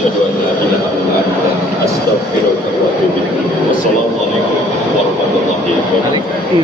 أشهد أن لا إله إلا أنت أستغفرك وأتوب warahmatullahi wabarakatuh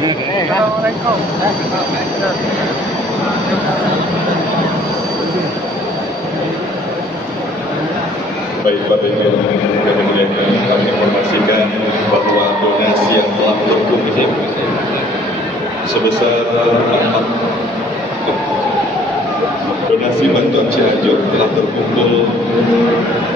Baik Bapak Ibu kami informasikan bahwa donasi yang telah terkumpul sebesar 4 donasi bantuan Cianjur telah terkumpul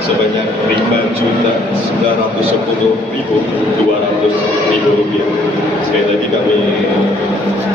sebanyak 5 juta 910 ribu 200 ribu rupiah. Sekali lagi kami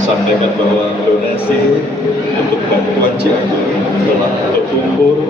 sampaikan bahwa donasi untuk bantuan Cianjur telah terkumpul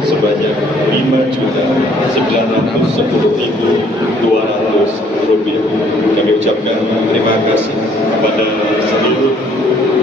sebanyak 5 juta 910 ribu 200 rupiah. Kami ucapkan terima kasih kepada seluruh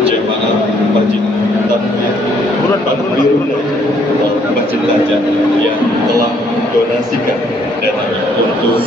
jemaah masjid Tanfir Tanfir Masjid Raja yang telah donasikan dananya untuk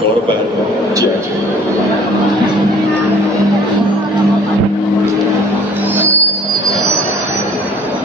korban Cianjur.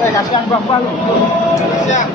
Eh, kasihan bapak lu. Kasihan.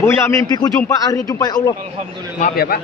Buya mimpiku jumpa akhirnya jumpa ya Allah. Maaf ya Pak.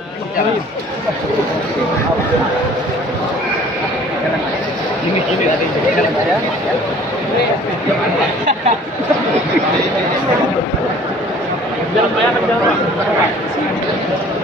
Ini ini tadi jalan.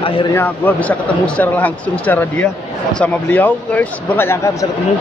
Akhirnya gua bisa ketemu secara langsung secara dia sama beliau guys. Gua gak nyangka bisa ketemu.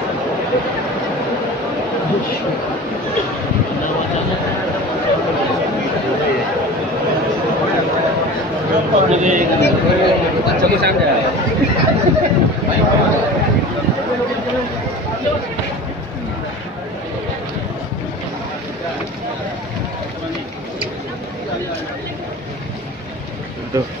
the